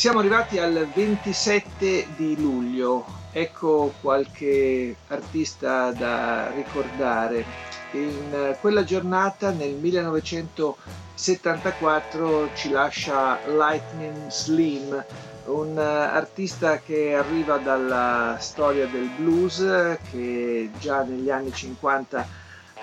Siamo arrivati al 27 di luglio, ecco qualche artista da ricordare. In quella giornata nel 1974 ci lascia Lightning Slim, un artista che arriva dalla storia del blues che già negli anni 50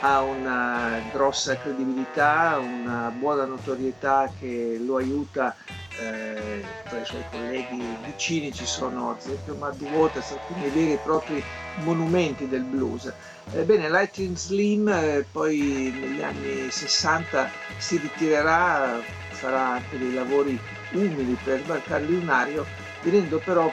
ha una grossa credibilità, una buona notorietà che lo aiuta eh, tra i suoi colleghi vicini ci sono ad esempio Muddy Waters, alcuni veri e propri monumenti del blues. Ebbene, Lightning Slim eh, poi negli anni 60 si ritirerà, farà anche dei lavori umili per varcare lunario, venendo però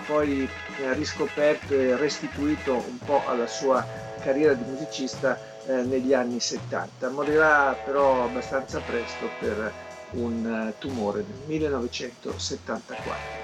poi eh, riscoperto e restituito un po' alla sua carriera di musicista negli anni 70. Morirà però abbastanza presto per un eh, tumore nel 1974.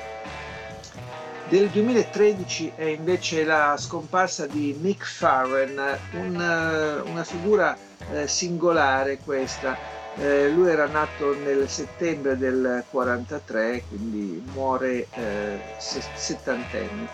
Del 2013 è invece la scomparsa di Nick Farren, un, eh, una figura eh, singolare questa. Lui era nato nel settembre del 43, quindi muore eh, settantenne.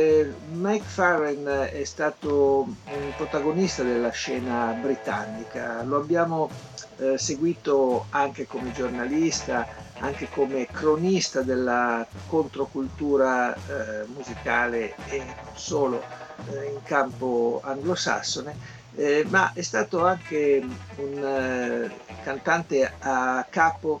Mike Farren è stato un protagonista della scena britannica, lo abbiamo eh, seguito anche come giornalista, anche come cronista della controcultura eh, musicale e non solo eh, in campo anglosassone, eh, ma è stato anche un eh, cantante a capo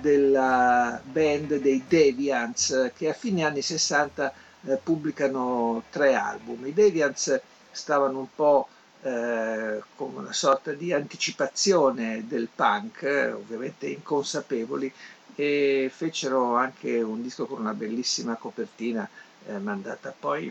della band dei Deviants che a fine anni 60 eh, pubblicano tre album. I Deviants stavano un po' eh, come una sorta di anticipazione del punk, eh, ovviamente inconsapevoli, e fecero anche un disco con una bellissima copertina eh, mandata poi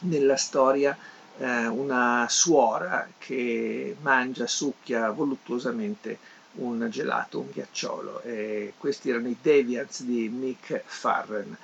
nella storia eh, una suora che mangia, succhia voluttuosamente un gelato, un ghiacciolo. E questi erano i Deviants di Mick Farren.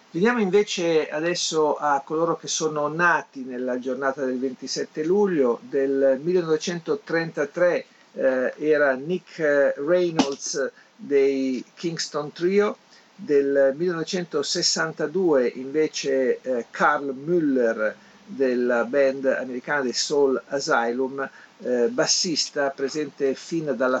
Veniamo invece adesso a coloro che sono nati nella giornata del 27 luglio del 1933 eh, era Nick Reynolds dei Kingston Trio, del 1962 invece eh, Carl Müller della band americana dei Soul Asylum, eh, bassista presente fin dalla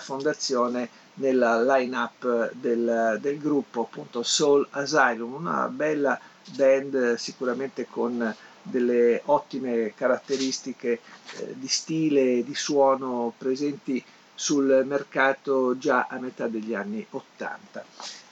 fondazione nella line-up del, del, gruppo appunto Soul Asylum, una bella band sicuramente con delle ottime caratteristiche eh, di stile e di suono presenti sul mercato già a metà degli anni 80.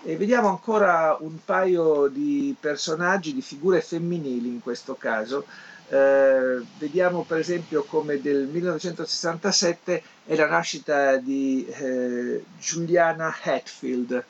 E vediamo ancora un paio di personaggi, di figure femminili in questo caso, eh, vediamo per esempio come del 1967 è la nascita di eh, Juliana Hatfield.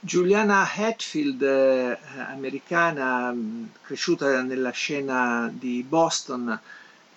Juliana Hatfield, eh, americana, cresciuta nella scena di Boston,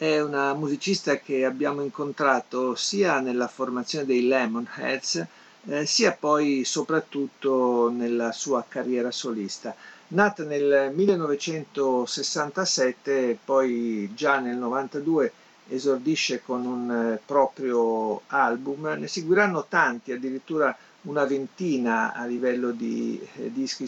è una musicista che abbiamo incontrato sia nella formazione dei Lemonheads, eh, sia poi soprattutto nella sua carriera solista. Nata nel 1967, poi già nel 92 esordisce con un eh, proprio album, ne seguiranno tanti, addirittura una ventina a livello di eh, dischi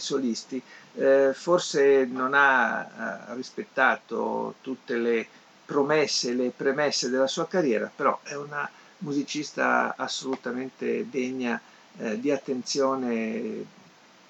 solisti, eh, forse non ha rispettato tutte le promesse, le premesse della sua carriera, però è una musicista assolutamente degna eh, di attenzione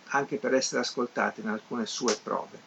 anche per essere ascoltata in alcune sue prove.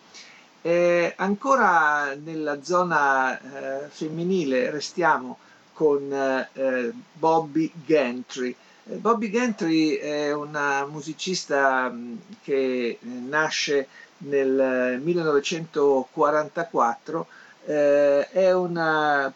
Eh, ancora nella zona eh, femminile restiamo con eh, Bobby Gentry. Eh, Bobby Gentry è una musicista mh, che eh, nasce nel 1944, eh, è una,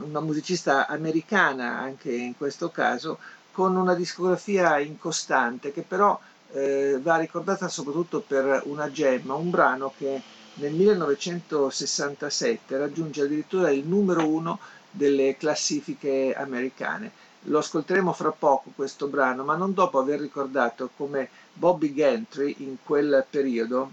una musicista americana anche in questo caso, con una discografia incostante che però eh, va ricordata soprattutto per una gemma, un brano che nel 1967 raggiunge addirittura il numero uno delle classifiche americane. Lo ascolteremo fra poco questo brano, ma non dopo aver ricordato come Bobby Gentry in quel periodo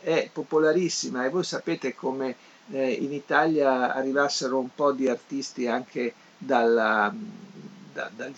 è popolarissima e voi sapete come eh, in Italia arrivassero un po' di artisti anche dalla, da, da,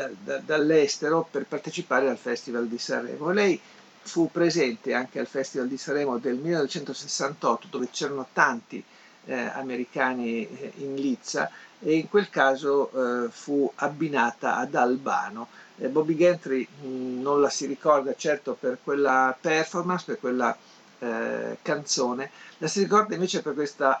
da, dall'estero per partecipare al Festival di Sanremo. Lei fu presente anche al Festival di Sanremo del 1968 dove c'erano tanti eh, americani eh, in lizza e in quel caso eh, fu abbinata ad Albano. Eh, Bobby Gentry mh, mm, non la si ricorda certo per quella performance, per quella eh, canzone, la si ricorda invece per questa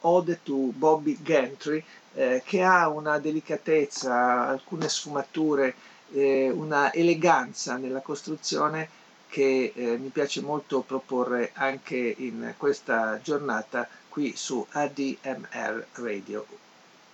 Ode to Bobby Gentry eh, che ha una delicatezza, alcune sfumature, eh, una eleganza nella costruzione che eh, mi piace molto proporre anche in questa giornata qui su ADMR Radio.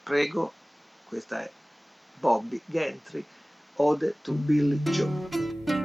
Prego, questa è Bobby Gentry, Ode to Billy Joe.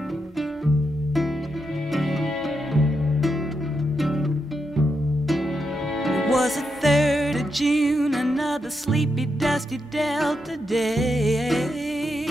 June, another sleepy, dusty Delta day.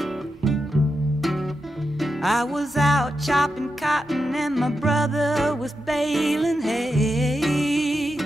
I was out chopping cotton and my brother was baling hay.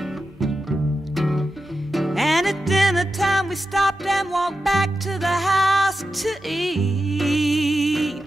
And at dinner time we stopped and walked back to the house to eat.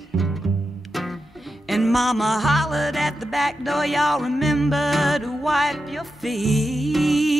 And mama hollered at the back door, y'all remember to wipe your feet.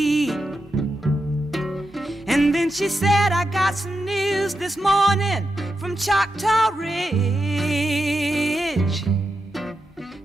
And she said, I got some news this morning from Choctaw Ridge.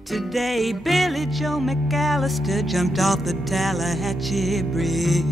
Today, Billy Joe McAllister jumped off the Tallahatchie Bridge.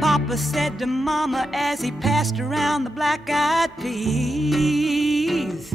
Papa said to Mama as he passed around the black eyed peas.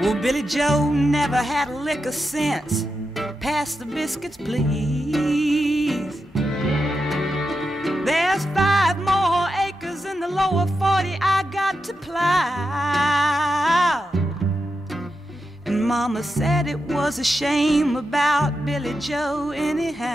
Well, Billy Joe never had a lick of sense. Pass the biscuits, please. There's five more acres in the lower 40 I got to plow. And Mama said it was a shame about Billy Joe, anyhow.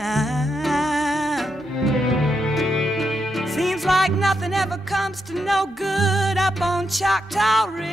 Seems like nothing ever comes to no good up on Choctaw Ridge.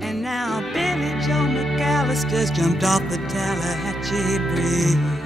And now Billy Joe McAllister's jumped off the Tallahatchie Bridge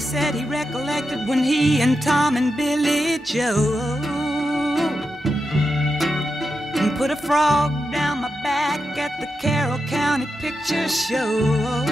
said he recollected when he and Tom and Billy Joe put a frog down my back at the Carroll County Picture Show.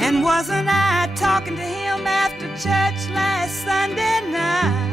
And wasn't I talking to him after church last Sunday night?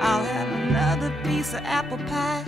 I'll have another piece of apple pie.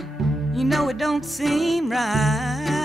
You know it don't seem right.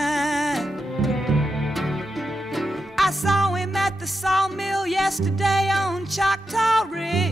The sawmill yesterday on Choctaw Ridge.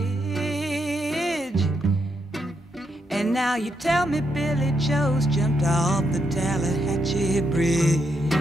And now you tell me Billy Joe's jumped off the Tallahatchie Bridge.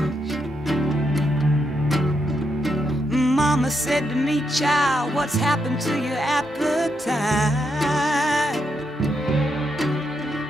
Mama said to me, child, what's happened to your appetite?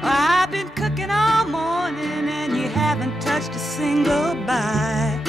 Well, I've been cooking all morning and you haven't touched a single bite.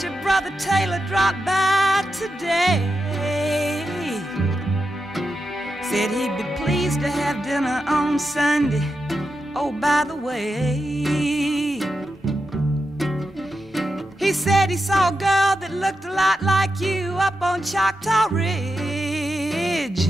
Preacher, Brother Taylor, dropped by today. Said he'd be pleased to have dinner on Sunday. Oh, by the way, he said he saw a girl that looked a lot like you up on Choctaw Ridge.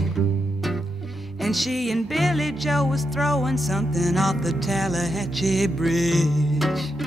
And she and Billy Joe was throwing something off the Tallahatchie Bridge.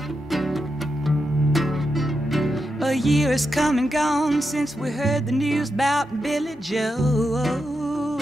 Year has come and gone since we heard the news about Billy Joe.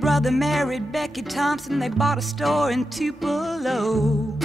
Brother married Becky Thompson, they bought a store in Tupelo.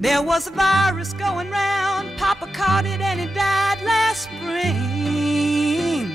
There was a virus going round, Papa caught it and he died last spring.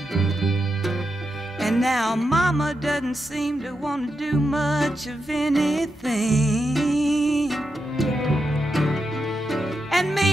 And Now, Mama doesn't seem to want to do much of anything.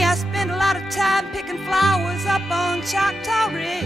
I spend a lot of time picking flowers up on Choctaw Ridge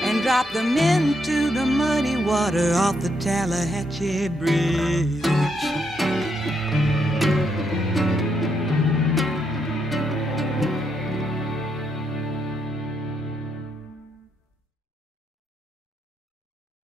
and drop them into the muddy water off the Tallahatchie Bridge.